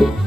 you.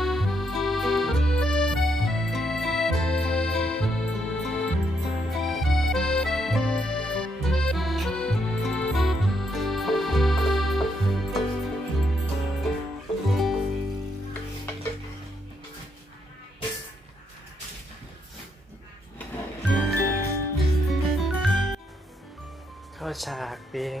ฉากเปียง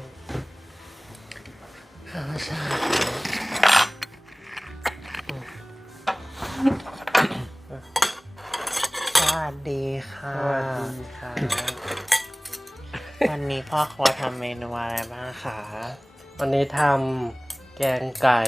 ข้าวฉากสวัสดีค่ะ สวัสดีค่ะวันนี้พ่อครัวทำเมนูอะไรบ้างคะ วันนี้ทำแกงไก่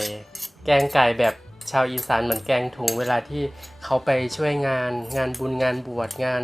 แกงไก่แบบชาวอีสานเหมือนแกงถุงเวลาที่เขาไปช่วยงาน งานบุญงานบวชงาน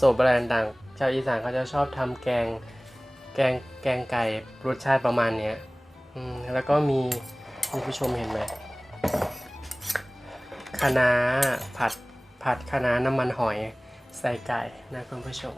ศพอะไรต่างๆชาวอีสานเขาจะชอบทำแกง แกงแกงไก่รสชาติประมาณเนี้ยอืมแล้วก็มีคุณผู้ชมเห็นไหมคะน้าผัดผัดคะน้าน้ำมันหอยใส่ไก่นะคุณผู้ชม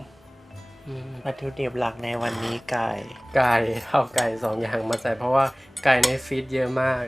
อืมวัตถุดิบหลักในวันนี้ไก่ ไก่เอาไก่สองอย่างมาใส่เพราะว่าไก่ในฟีดเยอะมาก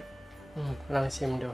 อมลองชิมดู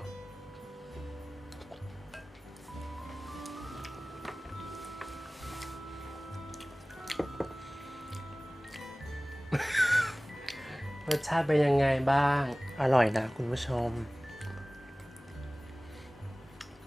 รสชาติเป็นยังไงบ้าง อร่อยนะคุณผู้ชม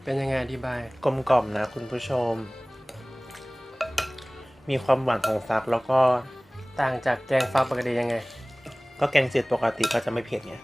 เป็นยังไงอธิบาย กลมกล่อมนะคุณผู้ชม มีความหวานของฟักแล้วก็ต่างจากแกงฟ้าปกติยังไง ก็แกงจืดปกติก็จะไม่เผ็ดไง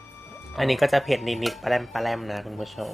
อันนี้ก็จะเผ็ดนิดๆปลาแรมปลาแรมนะคุณผู้ชม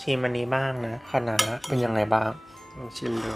ชิมอันนี้บ้างนะคณะน้าเป็นยังไงบ้าง ลองชิมดู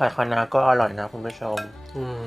ผัดคะน้าก็อร่อยนะคุณผู้ชม อืม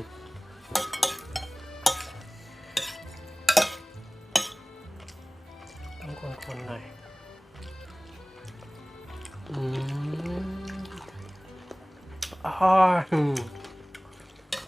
ต้องคนๆหน่อยอืมอ่าอืม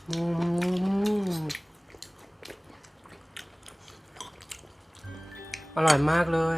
อืมอร่อยมากเลย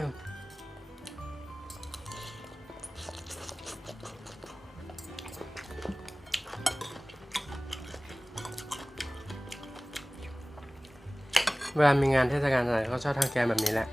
เวลามีงานเทศกาลอะไรเขาชอบทำแกงแบบนี้แหละ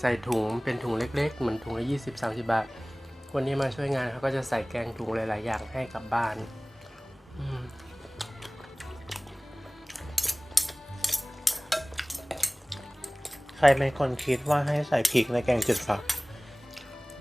ใส่ถุงเป็นถุงเล็ก ๆ เหมือนถุงละยี่สิบสามสิบาทคนที่มาช่วยงานเขาก็จะใส่แกงถุงหลาย ๆ อย่างให้กลับบ้านอืมใครเป็นคนคิดว่าให้ใส่พริกในแกงจืดฟัก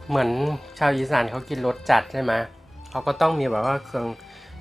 เหมือนชาวอีสานเขากินรสจัดใช่ไหมเขาก็ต้องมีแบบว่าเครื่อง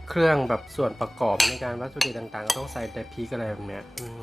เครื่องแบบส่วนประกอบในการวัตถุดิบต่าง ๆ ก็ต้องใส่แต่พริกอะไรแบบเนี้ยอืม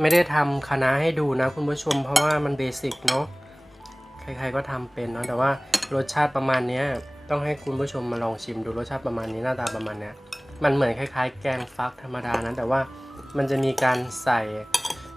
ไม่ได้ทำคณะให้ดูนะคุณผู้ชมเพราะว่ามันเบสิกเนาะใครๆก็ทำเป็นเนาะแต่ว่ารสชาติประมาณเนี้ยต้องให้คุณผู้ชมมาลองชิมดูรสชาติประมาณนี้หน้าตาประมาณเนี้ยมันเหมือนคล้าย ๆ แกงฟักธรรมดานะแต่ว่ามันจะมีการใส่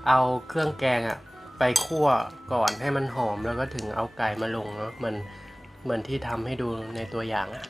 เอาเครื่องแกงอะไปคั่วก่อนให้มันหอมแล้วก็ถึงเอาไก่มาลงเนาะมือนเหมือนที่ทำให้ดูในตัวอย่างอะ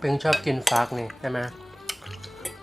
เป็นชอบกินฟักนี่ใช่ไหม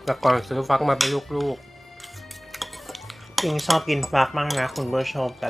แต่ก่อนซื้อฟักมาเป็นลูกจริงชอบกินฟักมากนะคุณผู้ชมแต่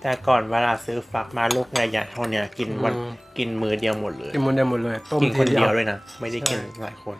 แต่ก่อนเวลาซื้อฟักมาลูกใหญ่ๆเท่าเนี้ยกินวันอืมกินมือเดียวหมดเลยๆกินหมดเดียวหมดเลยต้มกินคนทีเดียวด้วยนะไม่ได้กินใช่หลายคน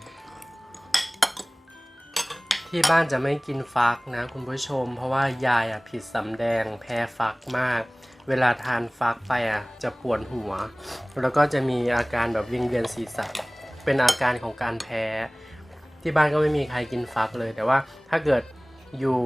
ที่บ้านจะไม่กินฟักนะคุณผู้ชม เพราะว่ายายอะผิดสำแดงแพ้ฟักมาก เวลาทานฟักไปอะจะปวดหัว แล้วก็จะมีอาการแบบวิงเวียนศีรษะ เป็นอาการของการแพ้ ที่บ้านก็ไม่มีใครกินฟักเลย แต่ว่าถ้าเกิดอยู่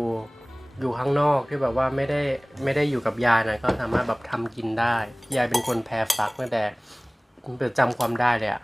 อยู่ข้างนอกที่แบบว่าไม่ได้ไม่ได้อยู่กับยายนะก็สามารถแบบทำกินได้ ยายเป็นคนแพ้ฟักตั้งแต่จำความได้เลยอะ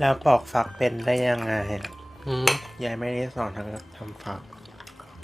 แล้วปอกฟักเป็นได้ยังไงอะอืมยายไม่ได้สอนทำทำฟัก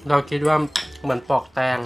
เราคิดว่าเหมือนปอกแตง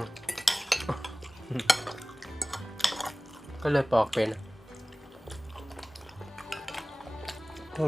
ก็เลยปอกเป็น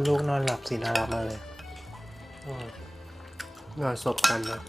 ลูกนอนหลับสิน่ารักมาเลยอนอนศพกันนะ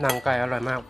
หนังไก่อร่อยมาก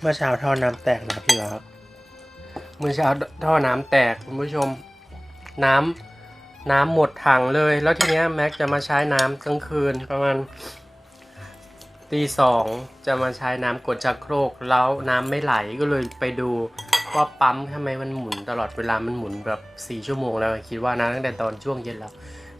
เมื่อเช้าท่อน้ำแตกนะพี่รักมื้อเช้าท่อน้ำแตกคุณผู้ชม น้ำน้ำหมดถังเลย แล้วทีเนี้ยแม็กจะมาใช้น้ำกลางคืนประมาณ ตีสองจะมาใช้น้ำกดจากโครกแล้วน้ำไม่ไหลก็เลยไปดูว่าปั๊มทำไมมันหมุนตลอดเวลามันหมุนแบบสี่ชั่วโมงแล้วคิดว่านะตั้งแต่ตอนช่วงเย็นแล้ว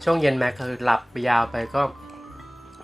ช่วงเย็นแม็กคือหลับไปยาวไปก็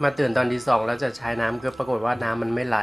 มาตื่นตอนที่สองแล้วจะใช้น้ำก็ปรากฏว่าน้ำมันไม่ไหล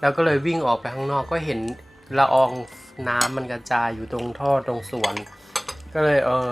แล้วก็เลยวิ่งออกไปข้างนอกก็เห็นละอองน้ำมันกระจายอยู่ตรงท่อตรงสวน ก็เลยเออ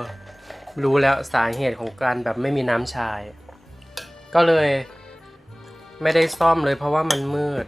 รู้แล้วสาเหตุของการแบบไม่มีน้ำชาย ก็เลย ไม่ได้ซ่อมเลยเพราะว่ามันมืด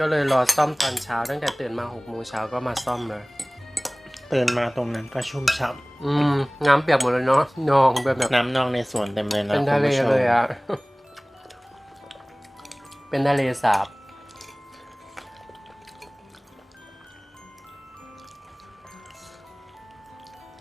ก็เลยรอซ่อมตอนเช้า ตั้งแต่ตื่นมาหกโมงเช้าก็มาซ่อมเลยตื่นมาตรงนั้นก็ชุ่มฉ่อืมน้ำเปียกหมดเลยเนาะนองแบบแบบำน้ำนองในสวนเต็มเลยนะเป็นทะเลคุณผู้ชมเลยอะ เป็นทะเลสาบ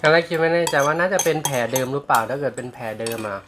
ตอนแรกคิดไม่แน่ใจว่าน่าจะเป็นแผลเดิมหรือเปล่าถ้าเกิดเป็นแผลเดิมอะ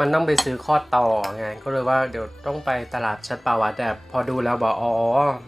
มันต้องไปซื้อข้อต่อไงก็เลยว่าเดี๋ยวต้องไปตลาดชัดป่าวะแต่พอดูแล้วบอกอ๋อ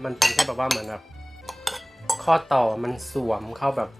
มันเป็นแค่แบบว่าเหมือนแบบข้อต่อมันสวมเข้าแบบ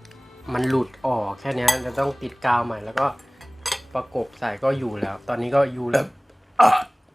มันหลุดออกแค่เนี้ยจะต้องติดกาวใหม่ แล้วก็ประกบใส่ก็อยู่แล้ว ตอนนี้ก็อยู่แล้ว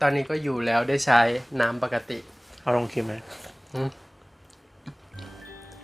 ตอนนี้ก็อยู่แล้วได้ใช้น้ำปกติ เอาลงคลิปไหม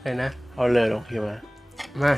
เลยนะ เอาเลยลงคลิปไหมไม่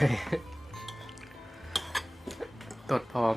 ตดพร้อม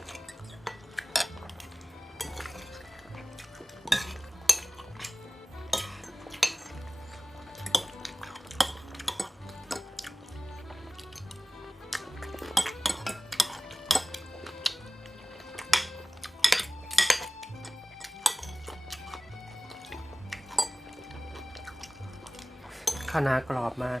คณะกรอบมาก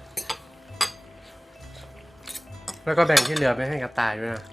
แล้วก็แบ่งที่เหลือไปให้กระต่ายด้วยนะ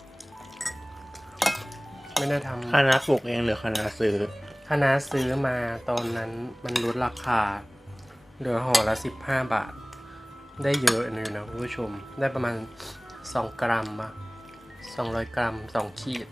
ไม่ได้ทำคณะปลูกเองหรือคณะซื้อคณะซื้อมาตอนนั้นมันลดราคา เหลือห่อละสิบห้าบาท ได้เยอะเลยนะคุณผู้ชม ได้ประมาณสองกรัมปะสองร้อยกรัมสองขีด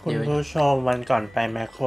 คุณเดี๋ยวผู้ชมวันก่อนไปแมคโคร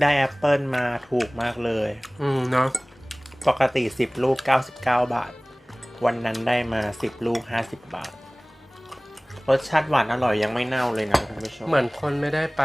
ได้แอปเปิลมาถูกมากเลย อืมเนาะ ปกติ 10 ลูก 99 บาท วันนั้นได้มา 10 ลูก 50 บาท รสชาติหวานอร่อยยังไม่เน่าเลยนะคุณผู้ชมเหมือนคนไม่ได้ไป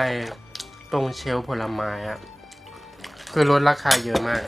ตรงเชลฟ์ผลไม้อะคือลดราคาเยอะมาก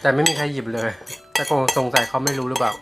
แต่ไม่มีใครหยิบเลย แต่คงสงสัยเขาไม่รู้หรือเปล่า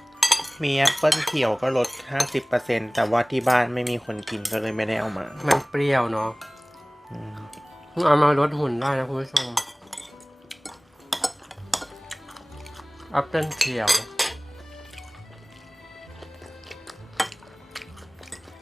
มีแอปเปิลเขียวก็ลด 50%แต่ว่าที่บ้านไม่มีคนกินก็เลยไม่ได้เอามา มันเปรี้ยวเนาะอืมเอามาลดหุ่นได้นะคุณผู้ชม อัปเปิลเขียว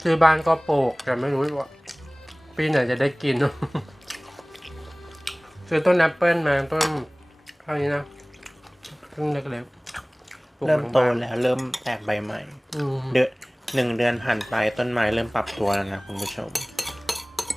คือบ้านก็ปลูกแต่ไม่รู้ว่า ปีไหนจะได้กิน ซื้อต้นแอปเปิลมาต้นเท่านี้นะต้นเล็กๆปลูกเริ่มหลังโตบ้านแล้วเริ่มแตกใบใหม่ อืมเดือนหนึ่งเดือนผ่านไปต้นไม้เริ่มปรับตัวแล้วนะคุณผู้ชม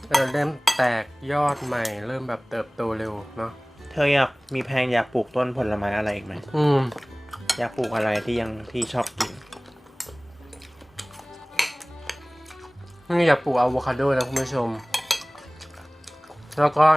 เออเริ่มแตกยอดใหม่ เริ่มแบบเติบโตเร็วเนาะ เธออยากมีแพลนอยากปลูกต้นผลไม้อะไรอีกไหมอืม อยากปลูกอะไรที่ยังที่ชอบกินนี่อยากปลูกอะโวคาโดนะคุณผู้ชม แล้วก็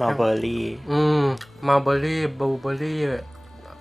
มาเบอร์รี่ อืมมาเบอรี่บลูเบอรี่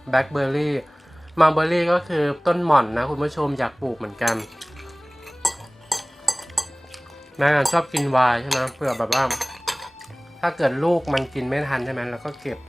แบล็คเบอรี่มาเบอรี่ก็คือต้นหม่อนนะ คุณผู้ชมอยากปลูกเหมือนกันแม่ชอบกินไวน์ใช่ไหมเผื่อแบบว่า ถ้าเกิดลูกมันกินไม่ทันใช่ไหมเราก็เก็บ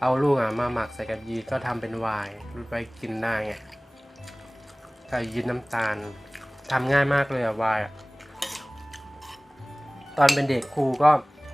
เอาลูกอะมาหมักใส่กับยีสต์ก็ทำเป็นไวน์ไปกินได้ไงใส่ยีสต์น้ำตาลทำง่ายมากเลยอะไวน์อะตอนเป็นเด็กครูก็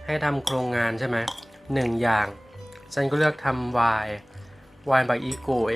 ให้ทำโครงงานใช่ไหมหนึ่งอย่างฉันก็เลือกทำไวน์ไวน์ใบอีโกย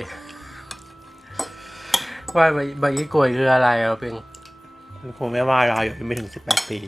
ไวน์ใบใบอีโกยคืออะไรอะเพ็งคุณครูไม่ว่าเราอยู่ไม่ถึง18ปี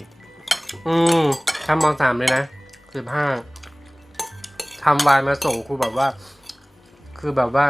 อืมทำมสามเลยนะ สิบห้าทำวายมาส่งครูแบบว่า คือแบบว่า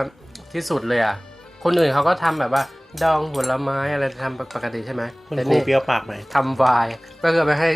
ที่สุดเลยอะ คนอื่นเขาก็ทำแบบว่า ดองผลไม้อะไรทำปกติใช่ไหมคุณแต่ครูนี่เปรี้ยวปากไหมทำวายก็คือไปให้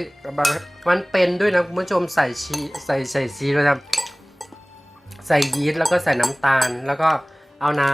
มันเป็นด้วยนะคุณผู้ชมใส่ชีใส่ใส่ชีสแล้วนะใส่ยีสต์แล้วก็ใส่น้ำตาล แล้วก็เอาน้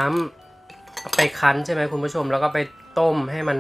ำไปคั้นใช่ไหมคุณผู้ชม แล้วก็ไปต้มให้มัน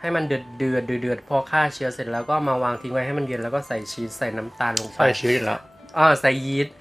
ให้มันเดือดเดือดเดือดเดือดพอฆ่าเชื้อเสร็จแล้วก็มาวางทิ้งไว้ให้มันเย็นแล้วก็ใส่ชีสใส่น้ำตาลลงไปใส่ชีวิตแล้วอ่าใส่ยีสต์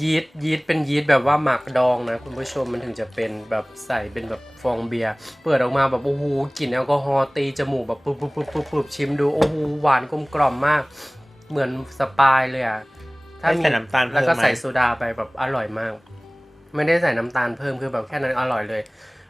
ยีสต์ยีสต์เป็นยีสต์แบบว่าหมักดองนะคุณผู้ชมมันถึงจะเป็นแบบใส่เป็นแบบฟองเบียร์เปิดออกมาแบบโอ้โหกลิ่นแอลกอฮอล์ตีจมูกแบบปุ๊บปุ๊บปุ๊บปุ๊บปุ๊บชิมดูโอ้โหหวานกลมกล่อมมาก เหมือนสปายเลยอะถ้าไม่มีใส่น้ำตาลแล้วเพิ่ก็มไหมใส่โซดาไปแบบอร่อยมาก ไม่ได้ใส่น้ำตาลเพิ่มคือแบบแค่นั้นอร่อยเลย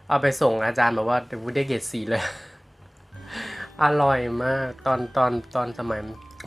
เอาไปส่งอาจารย์แบบว่าเดี๋ยวได้เกรดสีเลย อร่อยมากตอนตอนตอนสมัย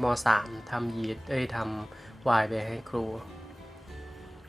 มสามทำยีสต์เอ้ยทำวายไปให้ครู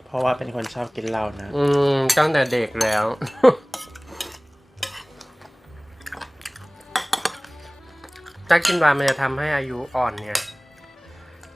เพราะว่าเป็นคนชอบกินเหล้านะ อืมตั้งแต่เด็กแล้ว ถ้ากินวายมันจะทำให้อายุอ่อนไง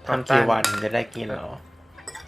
ทำกี่วันจะได้กินเหรอ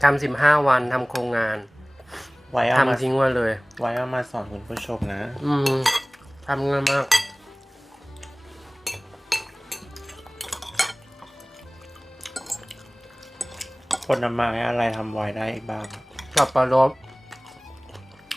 ทำสิบห้าวันทำโครงงาน ไว้เอามาทำทิ้งไว้เลย ไว้เอามาสอนคุณผู้ชมนะ อืมทำเงินมาก ผลไม้อะไรทำไว้ได้อีกบ้าง กับปลารส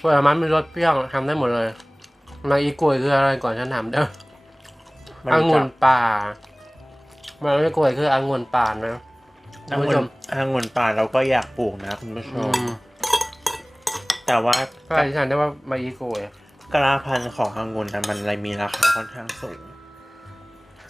ผลไม้มีรสเปรี้ยวทำได้หมดเลยมาอีกล้วยคืออะไรก่อนฉันถามเด้อไม่อรู้งุ่จันกป่ามาไม่กล้วยคือองุ่นป่านะคุอาณผู้งุ่ชนมองุ่นป่าเราก็อยากปลูกนะคุณผู้ชอืม มแต่ว่าก็อธิษฐานได้ว่ามาอีกล้วยกระพันธุ์ขององุ่นนะมันอะไรมีราคาค่อนข้างสูง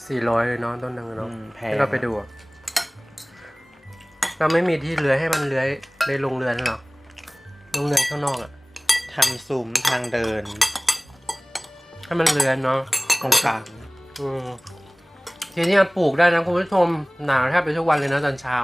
สี่ร้อยเลยเนาะต้นหนึ่งเนาะอืมแพงที่เราไปดูอะ เราไม่มีที่เลื้อยให้มันเลื้อยในโรงเรือนหรอกโรงเรือนข้างนอกอะทำซุ้มทางเดินให้มันเลื้อยเนาะตรงกลางอืมทีนี้มันปลูกได้นะคุณผู้ชมหนาวแทบไปทุกวันเลยนะตอนเช้า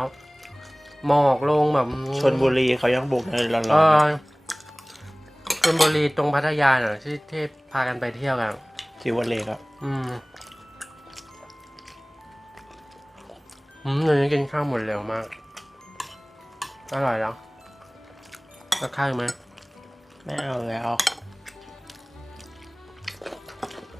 หมอกลงแบบชนบุรีเขายังปลูกเลยร้อนเอๆอนะชนบุรีตรงพัทยาน่ะที่ที่พากันไปเที่ยวกันซิวาเลกอะอืมอืมเดี๋ยวนี้กินข้าวหมดเร็วมาก อร่อยแล้วเอาข้าวอีกไหมไม่เอาแล้ว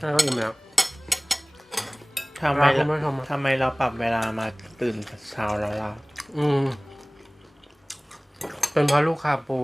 ข้าวอิ่มแล้วทำไมคุณผู้ชมทำไมเราปรับเวลามาตื่นเช้าแล้วล่ะอืม เป็นเพราะลูกค้าปู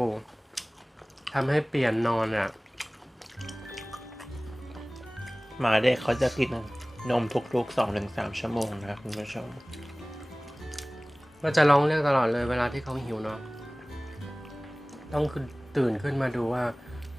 ทำให้เปลี่ยนนอนอะ หมาเด็กเขาจะกิน นมทุกๆสองถึงสามชั่วโมงนะคุณผู้ชมก็จะร้องเรียกตลอดเลยเวลาที่เขาหิวเนาะต้องคือตื่นขึ้นมาดูว่า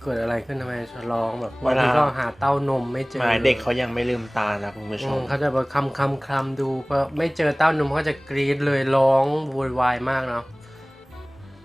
เกิดอะไรขึ้นทำไมจะร้องแบบบางทีก็หาเต้านมไม่เจอหมาเด็กเขายังไม่ลืมตานะคุณผู้ชอืมมเขาจะแบบคำคำคำดูพอไม่เจอเต้านมเขาจะกรีดเลยร้องโวยวายมากเนาะ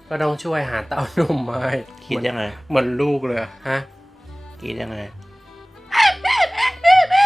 ก็ต้องช่วยหาเต้านมมาให้คิดยังไงเหมือนลูกเลยอะฮะคิดยังไงห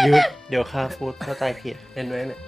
ยุดเดี๋ยวข้าพูดเข้าใจผิดเห็นไหมเนี่ย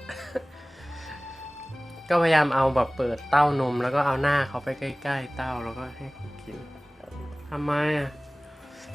ก็พยายามเอาแบบเปิดเต้านมแล้วก็เอาหน้าเขาไปใกล้ๆเต้าแล้วก็ให้เขากินทำไมอะ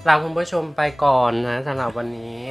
ลาคุณผู้ชมไปก่อนนะสำหรับวันนี้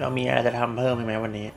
เรามีอะไรจะทำเพิ่มไหมวันนี้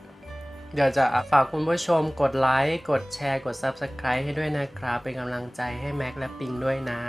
เดี๋ยวจะฝากคุณผู้ชมกดไลค์ กดแชร์ กด Subscribe ให้ด้วยนะครับ เป็นกำลังใจให้แม็กและปิงด้วยนะ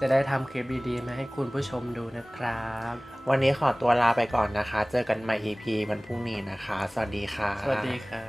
จะได้ทำคลิปดีๆ มาให้คุณผู้ชมดูนะครับ วันนี้ขอตัวลาไปก่อนนะคะ เจอกันใหม่ EP วันพรุ่งนี้นะคะ สวัสดีค่ะ สวัสดีครั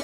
บ